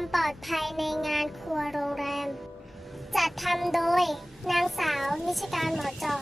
ความปลอดภัยในงานครัวโรงแรม จัดทำโดยนางสาวนิชการหมอจอ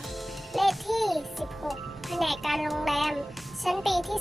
เลขที่ 16 แผนกการโรงแรม ชั้นปีที่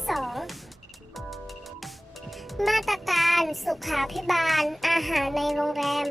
2 มาตรการสุขาพิบาลอาหารในโรงแรม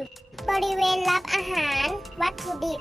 บริเวณรับอาหารวัตถุดิบ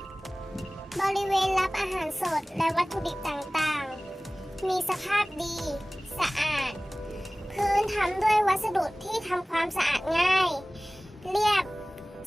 บริเวณรับอาหารสดและวัตถุดิบต่างๆ มีสภาพดี สะอาด พื้นทำด้วย วัสดุที่ทำความสะอาดง่าย เรียบ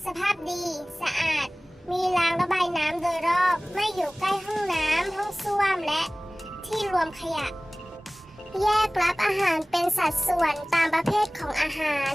สภาพดี สะอาด มีรางระบายน้ำโดยรอบ ไม่อยู่ใกล้ห้องน้ำห้องส้วมและที่รวมขยะ แยกรับอาหารเป็นสัดส่วนตามประเภทของอาหาร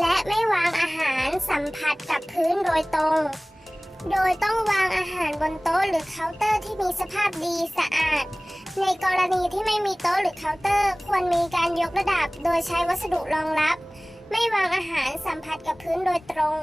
และไม่วางอาหารสัมผัสกับพื้นโดยตรง โดยต้องวางอาหารบนโต๊ะหรือเคาน์เตอร์ที่มีสภาพดีสะอาด ในกรณีที่ไม่มีโต๊ะหรือเคาน์เตอร์ ควรมีการยกระดับโดยใช้วัสดุรองรับ ไม่วางอาหารสัมผัสกับพื้นโดยตรง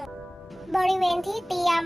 บริเวณที่เตรียม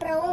ปรุง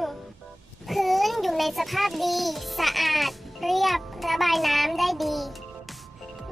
พื้นอยู่ในสภาพดี สะอาด เรียบ ระบายน้ำได้ดี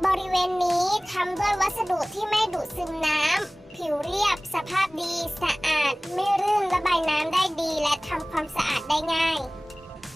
บริเวณนี้ทำด้วยวัสดุที่ไม่ดูดซึมน้ำผิวเรียบ สภาพดี สะอาด ไม่รื่นระบายน้ำได้ดี และทำความสะอาดได้ง่าย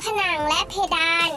ผนังและเพดาน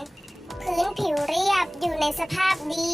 พื้นผิวเรียบอยู่ในสภาพดี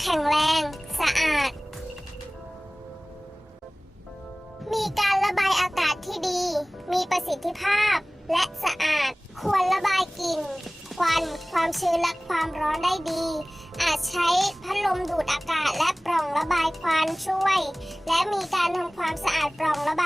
แข็งแรง สะอาด มีการระบายอากาศที่ดี มีประสิทธิภาพและสะอาด ควรระบายกลิ่นควัน ความชื้นและความร้อนได้ดี อาจใช้พัดลมดูดอากาศและปล่องระบายควันช่วย และมีการทำความสะอาดปล่องระบ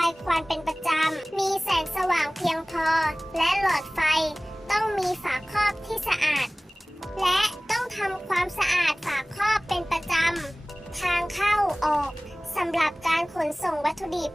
าย การขนส่งวัตถุดิบ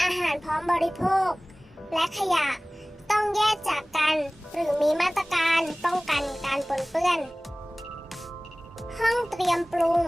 อาหารพร้อมบริโภค และขยะต้องแยกจากกัน หรือมีมาตรการป้องกันการปนเปื้อน ห้องเตรียมปรุง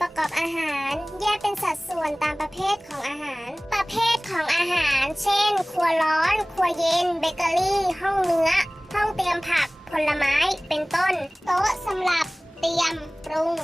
ประกอบอาหาร แยกเป็นสัดส่วนตามประเภทของอาหาร ประเภทของอาหาร เช่น ครัวร้อน ครัวเย็น เบเกอรี่ ห้องเนื้อ ห้องเตรียมผัก ผลไม้ เป็นต้น โต๊ะสำหรับเตรียมปรุง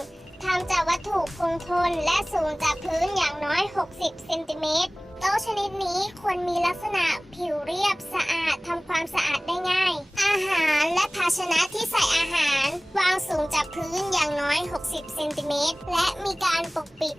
ทำจากวัตถุคงทนและสูงจากพื้นอย่างน้อย 60 เซนติเมตรโต๊ะชนิดนี้ควรมีลักษณะผิวเรียบสะอาดทำความสะอาดได้ง่าย อาหารและภาชนะที่ใส่อาหาร วางสูงจากพื้นอย่างน้อย 60 เซนติเมตรและมีการปกปิด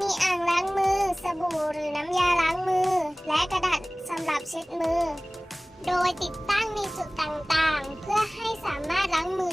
มีอ่างล้างมือ สบู่หรือน้ำยาล้างมือ และกระดาษสำหรับเช็ดมือ โดยติดตั้งในจุดต่างๆ เพื่อให้สามารถล้างมือ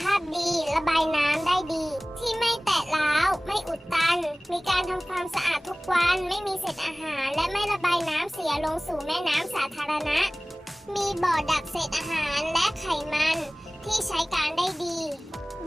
ภาพดี ระบายน้ำได้ดี ที่ไม่แตะร้าว ไม่อุดตัน มีการทำความสะอาดทุกวัน ไม่มีเศษอาหาร และไม่ระบายน้ำเสียลงสู่แม่น้ำสาธารณะ มีบ่อดักเศษอาหารและไขมัน ที่ใช้การได้ดี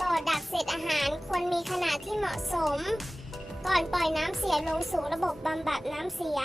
บ่อดักเศษอาหารควรมีขนาดที่เหมาะสม ก่อนปล่อยน้ำเสียลงสู่ระบบบำบัดน้ำเสีย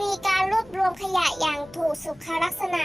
มีการรวบรวมขยะอย่างถูกสุขลักษณะ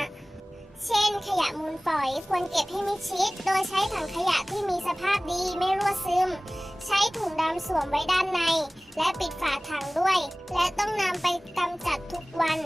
เช่น ขยะมูลฝอยควรเก็บให้มิดชิด โดยใช้ถังขยะที่มีสภาพดีไม่รั่วซึม ใช้ถุงดำสวมไว้ด้านใน และปิดฝาถังด้วย และต้องนำไปกำจัดทุกวัน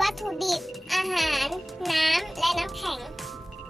วัตถุดิบ อาหาร น้ำ และน้ำแข็ง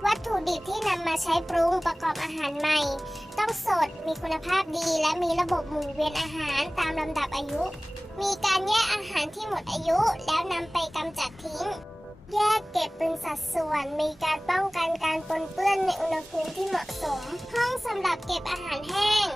วัตถุดิบที่นำมาใช้ปรุงประกอบอาหารใหม่ ต้องสดมีคุณภาพดี และมีระบบหมุนเวียนอาหารตามลำดับอายุ มีการแยกอาหารที่หมดอายุแล้วนำไปกำจัดทิ้ง แยกเก็บเป็นสัดส่วน มีการป้องกันการปนเปื้อนในอุณหภูมิที่เหมาะสม ห้องสำหรับเก็บอาหารแห้ง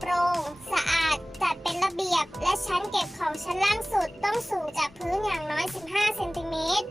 โปร่งสะอาด จัดเป็นระเบียบ และชั้นเก็บของชั้นล่างสุดต้องสูงจากพื้นอย่างน้อย 15 เซนติเมตร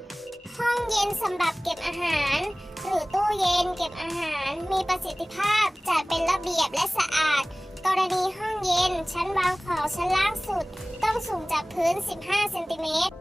ห้องเย็นสำหรับเก็บอาหาร หรือตู้เย็นเก็บอาหาร มีประสิทธิภาพ จัดเป็นระเบียบและสะอาด กรณีห้องเย็นชั้นวางของชั้นล่างสุด ต้องสูงจากพื้น 15 เซนติเมตร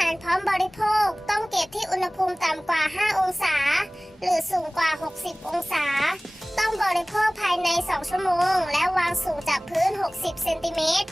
หารพร้อมบริโภคต้องเก็บที่อุณหภูมิต่ำกว่า 5 องศา หรือสูงกว่า 60 องศา ต้องบริโภคภายใน 2 ชั่วโมง และวางสูงจากพื้น 60 เซนติเมตร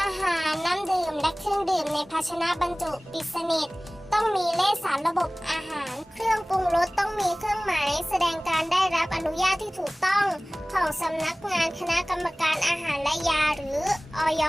อาหารน้ำดื่มและเครื่องดื่มในภาชนะบรรจุปิดสนิท ต้องมีเลขสารระบบอาหาร เครื่องปรุงรสต้องมีเครื่องหมาย แสดงการได้รับอนุญาตที่ถูกต้อง ของสำนักงานคณะกรรมการอาหารและยาหรืออย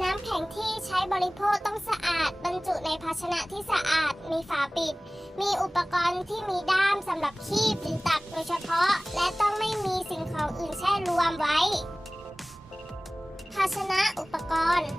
น้ำแข็งที่ใช้บริโภคต้องสะอาด บรรจุในภาชนะที่สะอาด มีฝาปิด มีอุปกรณ์ที่มีด้ามสำหรับคีบหรือตักโดยเฉพาะ และต้องไม่มีสิ่งของอื่นแช่รวมไว้ ภาชนะอุปกรณ์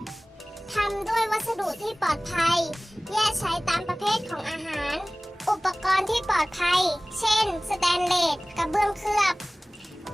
ทำด้วยวัสดุที่ปลอดภัย แยกใช้ตามประเภทของอาหาร อุปกรณ์ที่ปลอดภัย เช่น สแตนเลสกระเบื้องเคลือบ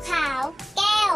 ขาว แก้ว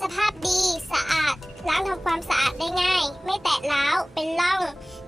สภาพดี สะอาด ล้างทำความสะอาดได้ง่าย ไม่แตะร้าวเป็นร่อง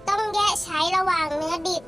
ต้องแยกใช้ระหว่างเนื้อดิบ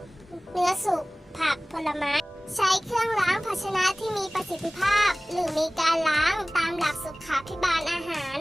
เนื้อสุกผักผลไม้ ใช้เครื่องล้างภาชนะที่มีประสิทธิภาพ หรือมีการล้างตามหลักสุขาพิบาลอาหาร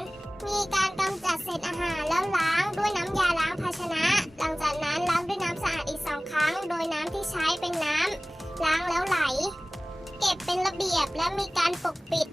มีการกำจัดเศษอาหารแล้วล้างด้วยน้ำยาล้างภาชนะ หลังจากนั้นล้างด้วยน้ำสะอาดอีกสองครั้ง โดยน้ำที่ใช้เป็นน้ำล้างแล้วไหล เก็บเป็นระเบียบและมีการปกปิด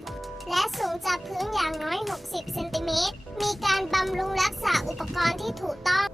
และสูงจากพื้นอย่างน้อย 60เซนติเมตร มีการบำรุงรักษาอุปกรณ์ที่ถูกต้อง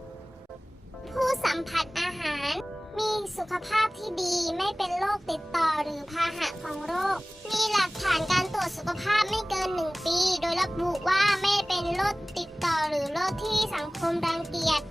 ผู้สัมผัสอาหาร มีสุขภาพที่ดีไม่เป็นโรคติดต่อหรือพาหะของโรค มีหลักฐานการตรวจสุขภาพไม่เกิน 1 ปี โดยระบุว่าไม่เป็นโรคติดต่อหรือโรคที่สังคมรังเกียจ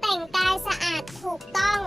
แต่งกายสะอาดถูกต้อง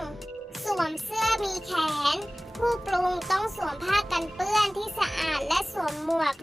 สวมเสื้อมีแขน ผู้ปรุงต้องสวมผ้ากันเปื้อนที่สะอาดและสวมหมวก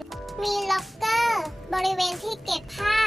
มีล็อกเกอร์ บริเวณที่เก็บผ้า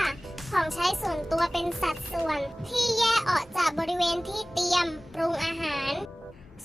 ของใช้ส่วนตัวเป็นสัดส่วน ที่แยกออกจากบริเวณที่เตรียมปรุงอาหาร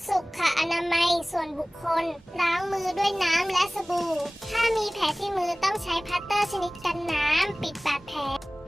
สุขอนามัยส่วนบุคคล ล้างมือด้วยน้ำและสบู่ ถ้ามีแผลที่มือต้องใช้พัตเตอร์ชนิดกันน้ำปิดบาดแผล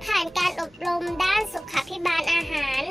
ผ่านการอบรมด้านสุขภิบาลอาหาร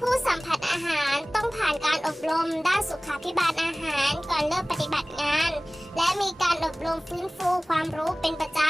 ผู้สัมผัสอาหารต้องผ่านการอบรมด้านสุขาพิบาลอาหารก่อนเริ่มปฏิบัติงาน และมีการอบรมฟื้นฟูความรู้เป็นประจ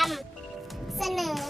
ำ เสนอ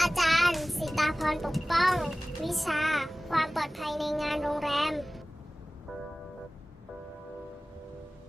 อาจารย์ สิตาพรปกป้อง วิชา ความปลอดภัยในงานโรงแรม